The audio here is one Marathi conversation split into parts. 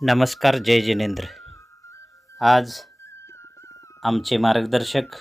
नमस्कार जय जिनेंद्र. आज आमचे मार्गदर्शक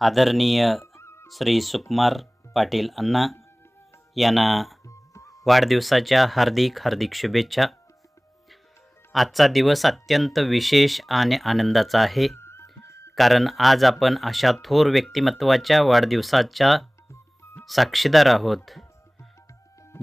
आदरणीय श्री सुकुमार पाटील अण्णा यांना वाढदिवसाच्या हार्दिक हार्दिक शुभेच्छा. आजचा दिवस अत्यंत विशेष आणि आनंदाचा आहे कारण आज आपण अशा थोर व्यक्तिमत्वाच्या वाढदिवसाच्या साक्षीदार आहोत.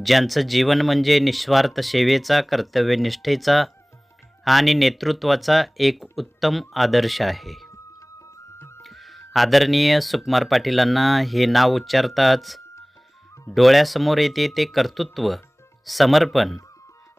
ज्यांचं जीवन म्हणजे निस्वार्थ सेवेचा कर्तव्यनिष्ठेचा आणि नेतृत्वाचा एक उत्तम आदर्श आहे. आदरणीय सुकुमार पाटीलांना हे नाव उच्चारताच डोळ्यासमोर येते ते कर्तृत्व समर्पण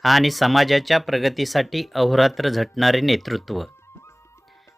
आणि समाजाच्या प्रगतीसाठी अहोरात्र झटणारे नेतृत्व.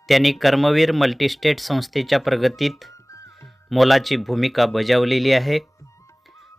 त्यांनी कर्मवीर मल्टीस्टेट संस्थेच्या प्रगतीत मोलाची भूमिका बजावलेली आहे.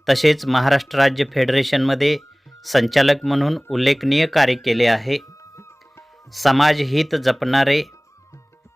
तसेच महाराष्ट्र राज्य फेडरेशनमध्ये संचालक म्हणून उल्लेखनीय कार्य केले आहे. समाजहित जपणारे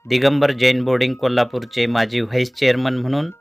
दिगंबर जैन बोर्डिंग कोल्हापूरचे माजी व्हाईस चेअरमन म्हणून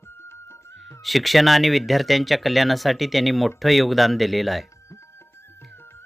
शिक्षण आणि विद्यार्थ्यांच्या कल्याणासाठी त्यांनी मोठं योगदान दिलेलं आहे.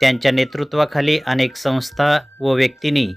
त्यांच्या नेतृत्वाखाली अनेक संस्था व व्यक्तींनी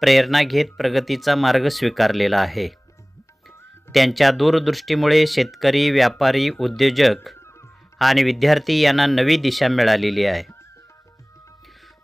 प्रेरणा घेत प्रगतीचा मार्ग स्वीकारलेला आहे. त्यांच्या दूरदृष्टीमुळे शेतकरी व्यापारी उद्योजक आणि विद्यार्थी यांना नवी दिशा मिळालेली आहे.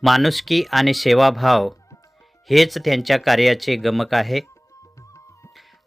माणुसकी आणि सेवाभाव हेच त्यांच्या कार्याचे गमक आहे.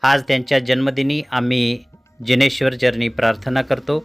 आज त्यांच्या जन्मदिनी आम्ही जिनेश्वर चरणी प्रार्थना करतो.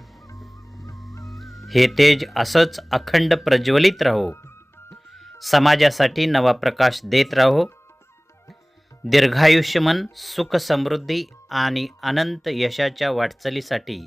हे तेज असंच अखंड प्रज्वलित राहो. समाजासाठी नवा प्रकाश देत राहो. दीर्घायुष्यमन सुख समृद्धी आणि अनंत यशाच्या वाटचालीसाठी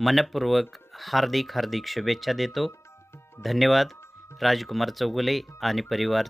मनपूर्वक हार्दिक हार्दिक शुभेच्छा देतो. धन्यवाद. राजकुमार चौगुले आणि परिवार